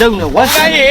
လုံးနဲ့ဝက်ဆိုင်ရေ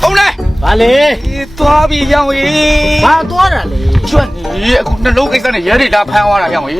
ဟုတ်လားဘာလဲအေးသွားပြီရောင်ရေဘာသွားတာလဲကျွတ်နေအခုနှလုံးကိစ္စနဲ့ရဲတွေလာဖမ်းသွားတာရောင်ရေ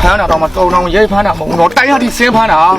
ဖမ်းတာတော့မတုံတော့ရဲဖမ်းတာမဟုတ်တော့တိုင်းရသည်ဆင်းဖမ်းတာငါ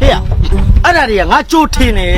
ဟေ့ရအဲ့ဒါတွေကငါကြိုးထင်းနေ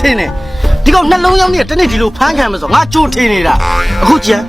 ထင်းနေဒီကောင်နှလုံးရောင်းနေတနေ့ဒီလိုဖမ်းခံမယ်ဆိုငါကြိုးထင်းနေတာအခုကြမ်း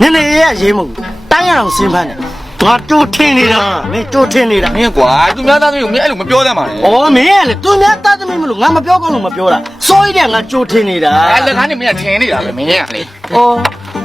နည်းနည်းရရေးမဟုတ်တိုင်းရအောင်စင်းဖမ်းတယ် ငါကြိုးထင်းနေတာမင်းကြိုးထင်းနေတာမင်းကွာသူများသားသမီးကိုမင်းအဲ့လိုမပြောတတ်ပါနဲ့။အော်မင်းကလေသူများတတ်သမီးမလို့ငါမပြောကောင်းလို့မပြောတာ။စိုးရတဲ့ငါကြိုးထင်းနေတာအဲ့လက်ကားနေမင်းကထင်နေတာပဲမင်းကလေ။အော်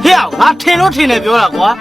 ဟေ့အောင်ငါထင်းလို့ထင်းနေပြောတာကွာ။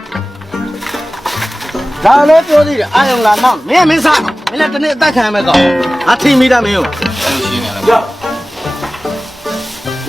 ဒါလည်းပြောသေးတယ်အာယုံလာမောင်းမင်းကမင်းစားမင်းလည်းတနေ့အသက်ခံရမယ်ကောင်။ငါထင်းမိတာမင်းကိုအဲ့လိုရှင်းနေလားကြောက်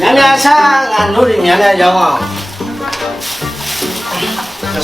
ညံ့ညံ့စားငါတို့တွေညံ့ညံ့ရောင်းအောင်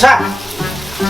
။စား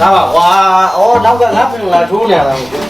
စားပါကွာ။အော်နောက်ကငါပြင်လာထိုးနေရတာ။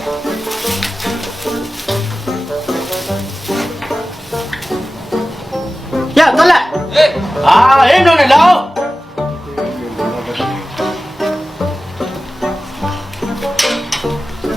ရတက်လက်ဟေးအာဟင်းတို့နဲ့လော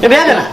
ပြပြတယ်လား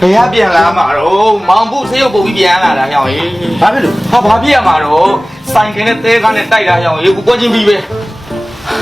ဘယ်ရပြန်လာမှာတော့မောင်ဘူးဆေးရုပ်ပုတ်ပြီးပြန်လာတာရောင်ရေဘာဖြစ်လို့ဟာဘာပြရမှာတော့ဆိုင်ကနဲ့တဲကားနဲ့တိုက်တာရောင်ရေကိုကွက်ချင်းပြီးပဲ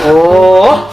ဩ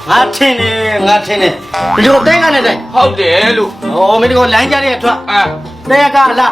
ငါထင်းနေငါထင်းနေဒီလိုတဲကနေတိုက်ဟုတ်တယ်လို့ဩမင်းတို့လိုင်းကြတဲ့အတွက်အာ တဲကလာ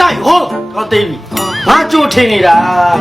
တိုက်ဟိုးတော့သိပြီငါကြိုးထင်းနေတာ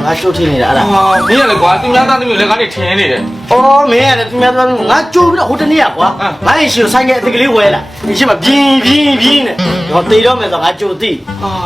ငါကြိုးထင်းနေတာအဲ့ဒါဟာမင်းကလည်းကွာသူများသားသမီးကိုလက်ကားနေထင်နေတယ်ဩမင်းရတယ်သူများသားငါကြိုးပြီးတော့ဟိုတနေ့ကကွာအာငါရင်ရှိကိုဆိုင်ကအတကလေးဝဲလာဒီရှိမှာပြင်းပြင်းပြင်းနေတော့တေတော့မယ်ဆိုငါကြိုးသိ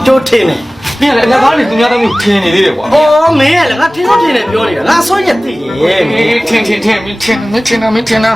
ကြိုးထင်းနေ မင်းကလည်းလက်ကားနေသူများသားသမီးကိုထင်နေသေးတယ်ကွာ။အော်မင်းကလည်းငါထင်းတော့ထင်းနေပြောနေတာ။ငါဆိုရက်သိရဲ့မင်းအေးထင်ထင်ထင်မင်းထင်မင်းထင်တာမင်းထင်တာ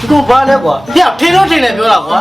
ဒီကဘာလဲကွာ။ပြထင်းတော့ထင်းနေပြောတာကွာ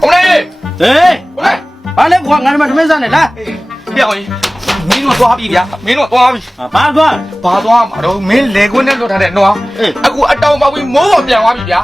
ဟုတ်လား။ဟေးဟုတ်လားဘာလဲကွာငါတို့မထမင်းစားနေလားပြောင်းရင်မင်းတို့သွားပြီဗျာမင်းတို့သွားပြီ။ဘာကွာဘာသွားမှာတော့မင်းလေခွင်းနဲ့လွတ်ထားတဲ့နွားအေးအခုအတောင်ပေါက်ပြီးမိုးပေါ်ပြန်သွားပြီဗျာ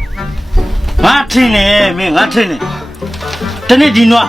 ။ငါထင်းနေမင်းငါထင်းနေ။တနေ့ဒီနွား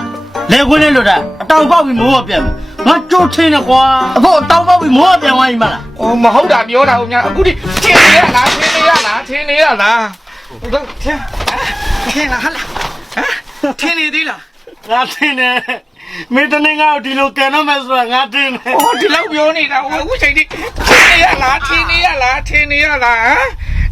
လေခွင်းနဲ့လွတ်တာအတောင်ပေါက်ပြီးမိုးကပြန်မယ်။ငါကြိုးထင်းနေကွာ။အခုအတောင်ပေါက်ပြီးမိုးကပြန်သွားပြီမလားအော်မဟုတ်တာပြောတာဟုတ်များအခုဒီထင်နေရလားထင်နေရလားထင်နေရလားဟုတ်ထင်ထင်လားဟာလားဟမ်ထင်နေသေးလား။ငါထင်းနေမင်းတနေ့ငါ့ကိုဒီလိုကန်တော့မယ်ဆိုတာငါထင်းနေအော်ဒီလောက်ပြောနေတာဟိုအခုချိန်ထိထင်နေရလားထင်နေရလားထင်နေရလားဟမ်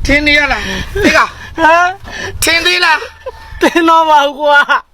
ထင်နေရလားဒီက။ဟမ်ထင်သေးလားတင်းတော့ပါကွာ။